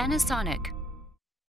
Panasonic.